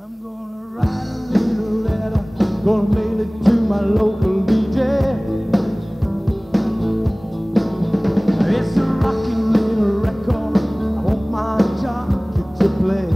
I'm gonna write a little letter, gonna mail it to my local DJ. It's a rocking little record, I want my jockey to play.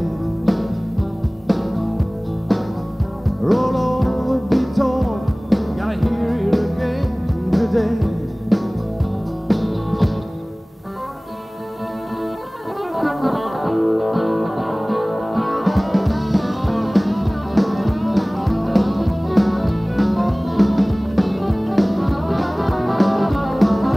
Roll over, be torn, gotta hear it again today.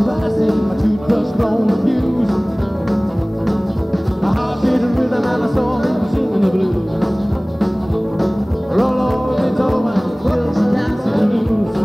Rising, my toothbrush blown the fuse. A rhythm and I saw him singing the blues. Roll over the dance in the news.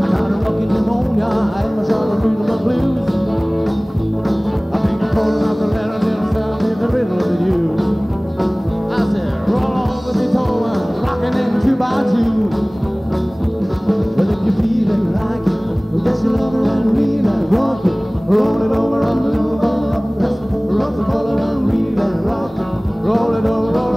I got a fucking pneumonia, I'm a shot of rhythm and blues. I think I'm out the I in the riddle you. I said, roll over the toe and rockin' in two by two.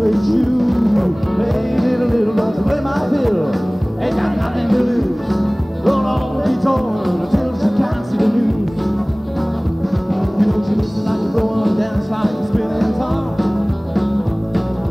Suede shoe. Hey, little, little, don't you play my fiddle. Ain't got nothing to lose. Roll on Beethoven until she can't see the news. You know she looks like a going dance like a spinning top.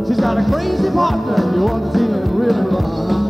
She's got a crazy partner. You want to see him really rock.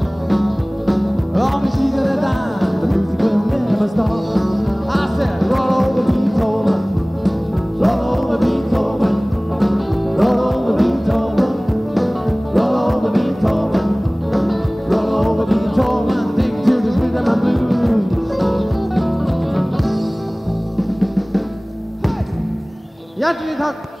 压注意他。